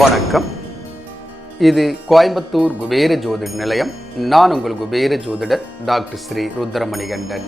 வணக்கம். இது கோயம்புத்தூர் குபேர ஜோதிட நிலையம். நான் உங்கள் குபேர ஜோதிடர் டாக்டர் ஸ்ரீ ருத்ரமணிகண்டன்.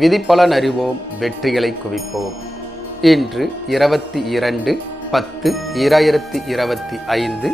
விதிப்பலன் அறிவோம் வெற்றிகளை குவிப்போம். இன்று இருபத்தி இரண்டு பத்து இராயிரத்தி இருபத்தி ஐந்து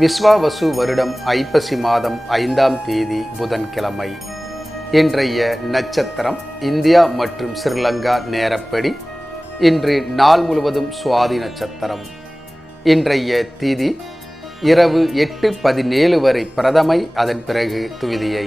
விஸ்வாவசு வருடம் ஐப்பசி மாதம் ஐந்தாம் தேதி புதன்கிழமை. இன்றைய நட்சத்திரம் இந்தியா மற்றும் ஸ்ரீலங்கா நேரப்படி. இன்று நாள் முழுவதும் சுவாதி நட்சத்திரம். இன்றைய திதி இரவு எட்டு பதினேழு வரை பிரதமை அதன் பிறகு துவிதியை.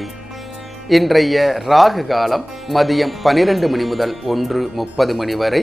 இன்றைய ராகு காலம் மதியம் பனிரெண்டு மணி முதல் ஒன்று முப்பது மணி வரை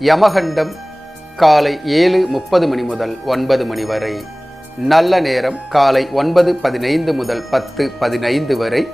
யமகண்டம் காலை ஏழு முப்பது மணி முதல் ஒன்பது மணி வரை நல்ல நேரம் காலை ஒன்பது பதினைந்து முதல் பத்து பதினைந்து வரை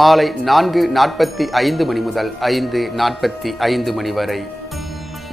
மாலை நான்கு நாற்பத்தி ஐந்து மணி முதல் ஐந்து நாற்பத்தி ஐந்து மணி வரை.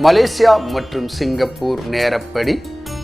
மலேசியா மற்றும் சிங்கப்பூர் நேரப்படி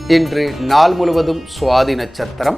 இன்று நாள் முழுவதும் சுவாதி நட்சத்திரம்.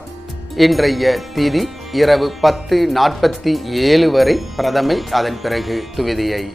இன்றைய திதி இரவு பத்து நாற்பத்தி ஏழு வரை பிரதமை அதன் பிறகு துவிதியை.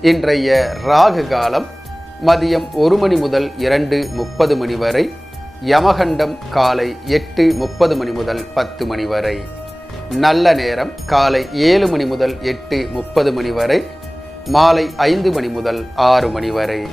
இன்றைய ராகு காலம் மதியம் ஒரு மணி முதல் இரண்டு முப்பது மணி வரை யமகண்டம் காலை எட்டு முப்பது மணி முதல் பத்து மணி வரை நல்ல நேரம் காலை ஏழு மணி முதல் எட்டு முப்பது மணி வரை மாலை ஐந்து மணி முதல் ஆறு மணி வரை.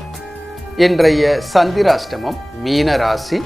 இன்றைய சந்திராஷ்டமம் மீனராசி.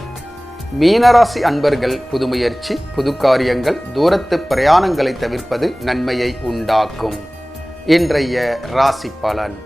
மீனராசி அன்பர்கள் புதுமுயற்சி புது காரியங்கள் தூரத்து பிரயாணங்களை தவிர்ப்பது நன்மையை உண்டாக்கும். இன்றைய ராசி பலன்.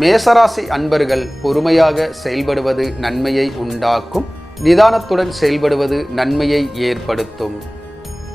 மேசராசி அன்பர்கள் பொறுமையாக செயல்படுவது நன்மையை உண்டாக்கும். நிதானத்துடன் செயல்படுவது நன்மையை ஏற்படுத்தும்.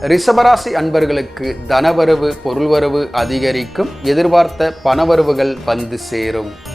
ரிஷபராசி அன்பர்களுக்கு தனவரவு பொருள்வரவு அதிகரிக்கும். எதிர்பார்த்த பணவரவுகள் வந்து சேரும்.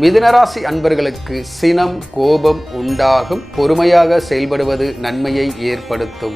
மிதுனராசி அன்பர்களுக்கு சினம் கோபம் உண்டாகும். பொறுமையாக செயல்படுவது நன்மையை ஏற்படுத்தும்.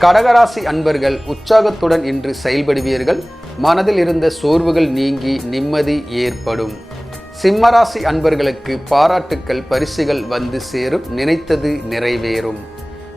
கடகராசி அன்பர்கள் உற்சாகத்துடன் இன்று செயல்படுவீர்கள். மனதில் இருந்த சோர்வுகள் நீங்கி நிம்மதி ஏற்படும். சிம்மராசி அன்பர்களுக்கு பாராட்டுக்கள் பரிசுகள் வந்து சேரும். நினைத்தது நிறைவேறும்.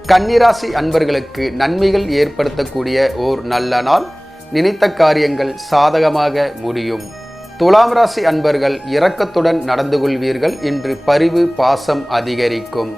கன்னிராசி அன்பர்களுக்கு நன்மைகள் ஏற்படுத்தக்கூடிய ஓர் நல்ல நாள். நினைத்த காரியங்கள் சாதகமாக முடியும். துலாம் ராசி அன்பர்கள் இரக்கத்துடன் நடந்து கொள்வீர்கள். இன்று பரிவு பாசம் அதிகரிக்கும்.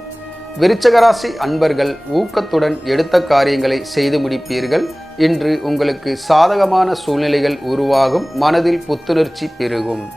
விருச்சகராசி அன்பர்கள் ஊக்கத்துடன் எடுத்த காரியங்களை செய்து முடிப்பீர்கள். இன்று உங்களுக்கு சாதகமான சூழ்நிலைகள் உருவாகும். மனதில் புத்துணர்ச்சி பெருகும்.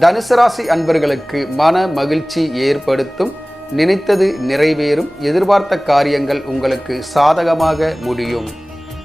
தனுசு ராசி அன்பர்களுக்கு மன மகிழ்ச்சி ஏற்படுத்தும். நினைத்தது நிறைவேறும். எதிர்பார்த்த காரியங்கள் உங்களுக்கு சாதகமாக முடியும்.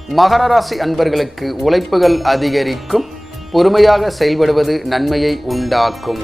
மகர ராசி அன்பர்களுக்கு உழைப்புகள் அதிகரிக்கும். பொறுமையாக செயல்படுவது நன்மையை உண்டாக்கும்.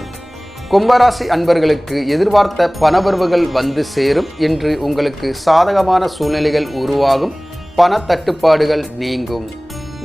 கும்பராசி அன்பர்களுக்கு எதிர்பார்த்த பணவரவுகள் வந்து சேரும். இன்று உங்களுக்கு சாதகமான சூழ்நிலைகள் உருவாகும். பண தட்டுப்பாடுகள் நீங்கும்.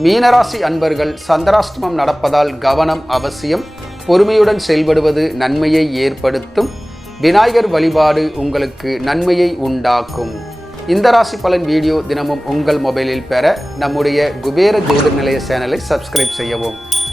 மீனராசி அன்பர்கள் சந்திராஷ்டமம் நடப்பதால் கவனம் அவசியம். பொறுமையுடன் செயல்படுவது நன்மையை ஏற்படுத்தும். விநாயகர் வழிபாடு உங்களுக்கு நன்மையை உண்டாக்கும். இந்த ராசி பலன் வீடியோ தினமும் உங்கள் மொபைலில் பெற நம்முடைய குபேர ஜோதிர் நிலைய சேனலை சப்ஸ்கிரைப் செய்யவும்.